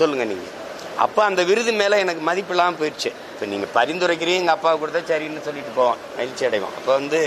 சொல்லுங்கள் நீங்கள் அப்போ அந்த விருது மேலே எனக்கு மதிப்பு இல்லாமல் போயிடுச்சு. இப்போ நீங்கள் பரிந்துரைக்கிறீங்க எங்கள் அப்பாவை கொடுத்தா சரின்னு சொல்லிட்டு போவான் மகிழ்ச்சி அடைவான் அப்போ வந்து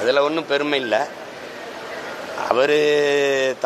அதில் ஒன்றும் பெருமை இல்லை. அவர்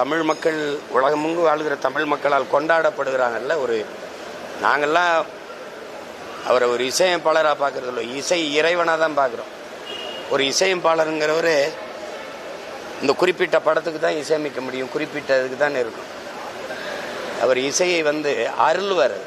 தமிழ் மக்கள் உலகமுங்கு வாழ்கிற தமிழ் மக்களால் கொண்டாடப்படுகிறாங்கல்ல ஒரு நாங்கள்லாம் அவரை ஒரு இசையமைப்பாளராக பார்க்குறது இல்லை. இசை இறைவனாக தான் பார்க்குறோம். ஒரு இசையமைப்பாளருங்கிறவர் இந்த குறிப்பிட்ட படத்துக்கு தான் இசையமைக்க முடியும் குறிப்பிட்ட இதுக்கு தான் இருக்கும். அவர் இசையை வந்து அருள்வர்.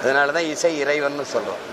அதனால தான் இசை இறைவன்னு சொல்கிறோம்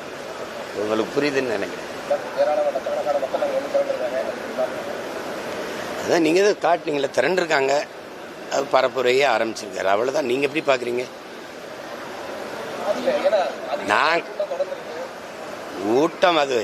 உங்களுக்கு புரியுதுன்னு நினைக்கிறேன். அதான் நீங்கள் தான் காட்டினீங்களே திரண்டிருக்காங்க. அது பரப்புரையே ஆரம்பிச்சிருக்காரு. அவ்வளோதான் நீங்கள் எப்படி பார்க்குறீங்க நான் கூட்டம் அது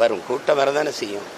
வரும். கூட்டம் வரதானே செய்யும்.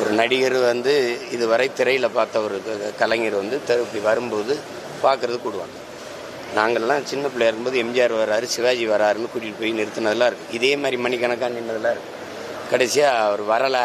ஒரு நடிகர் வந்து இதுவரை திரையில் பார்த்த ஒரு கலைஞர் வந்து இப்படி வரும்போது பார்க்குறது கூடுவாங்க. நாங்கள்லாம் சின்ன பிள்ளையா இருக்கும்போது எம்ஜிஆர் வராரு சிவாஜி வராருன்னு கூட்டிகிட்டு போய் நிறுத்தினதெல்லாம் இருக்குது இதே மாதிரி மணிக்கணக்காக நின்றதெல்லாம் இருக்குது கடைசியாக அவர் வரலை.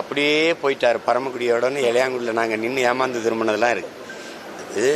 அப்படியே போயிட்டார். பரமக்குடியோடன்னு இளையாங்குடியில் நாங்கள் நின்று ஏமாந்து திரும்பினதெல்லாம் இருக்குது இது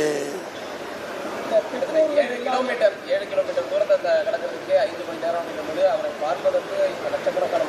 கிலோமீட்டர் ஏழு கிலோமீட்டர் தூரத்தை கடக்கிறதுக்கு ஐந்து மணி நேரம் அவரை பார்ப்பதற்கு லட்சக்கணக்கான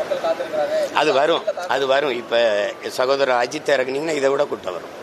அது வரும் அது வரும். இப்போ சகோதரர் அஜித் இறக்குனீங்கன்னா இதை விட கூட்டம் வரும்.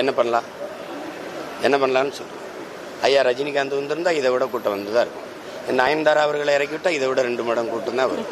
என்ன பண்ணலாம்? என்ன பண்ணலான்னு சொல்லுவோம் ஐயா ரஜினிகாந்த் வந்திருந்தா இதை விட கூட்டம் வந்து தான் இருக்கும். நயன்தாரா அவர்களை இறக்கிவிட்டால் இதை விட ரெண்டு மடம் கூட்டம் தான் வரும்.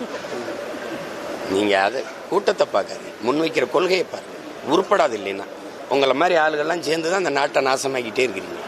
நீங்கள் அதை கூட்டத்தை பார்க்காது முன்வைக்கிற கொள்கையை பாருங்க. உருப்படாது இல்லைன்னா. உங்களை மாதிரி ஆளுகள்லாம் சேர்ந்து தான் அந்த நாட்டை நாசமாக்கிட்டே இருக்கிறீங்க.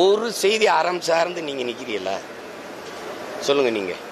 ஒரு செய்தி அறம் சார்ந்து நீங்கள் நிற்கிறீங்களா சொல்லுங்கள் நீங்கள்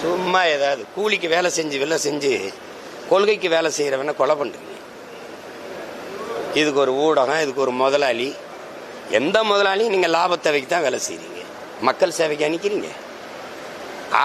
சும்மா ஏதாவது கூலிக்கு வேலை செஞ்சு வேலை செஞ்சு கொள்கைக்கு வேலை செய்கிறவன கொலை பண்ணுறீங்க இதுக்கு ஒரு ஊடகம் இதுக்கு ஒரு முதலாளி. எந்த முதலாளியும் நீங்கள் லாபத்தேவைக்கு தான் வேலை செய்கிறீங்க மக்கள் சேவைக்கு அனுக்கிறீங்க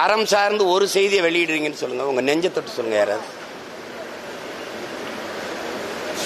அறம் சார்ந்து ஒரு செய்தியை வெளியிடுறீங்கன்னு சொல்லுங்கள் உங்கள் நெஞ்ச தொட்டு சொல்லுங்கள் யாராவது.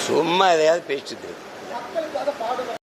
சும்மா எதையாவது பேசிட்டு இருக்கு